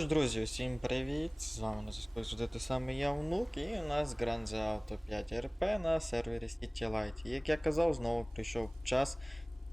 ж, друзі, усім привіт! З вами на зв'язку завжди той самий я внук, і у нас Grand Theft Auto 5 RP на сервері City Light. І як я казав, знову прийшов час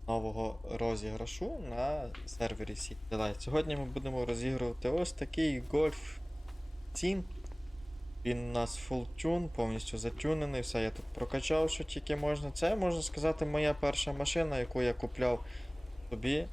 нового розіграшу на сервері City Light. Сьогодні ми будемо розігрувати ось такий Golf 7. Він у нас full tune, повністю затюнений, все я тут прокачав, що тільки можна. Це можна сказати моя перша машина, яку я купляв собі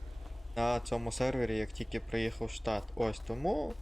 на цьому сервері, як тільки приїхав штат. Ось тому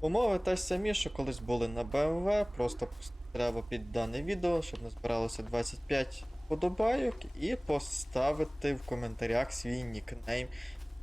умови теж самі, що колись були на BMW, просто треба під дане відео, щоб назбиралося 25 подобайок, і поставити в коментарях свій нікнейм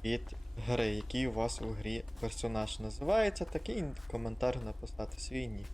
від гри, який у вас у грі персонаж називається. Такий коментар написати свій нік.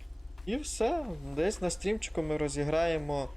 І все. Десь на стрімчику ми розіграємо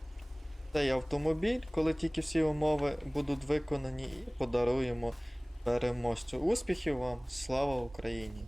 цей автомобіль, коли тільки всі умови будуть виконані, і подаруємо переможцю. Успіхів вам! Слава Україні!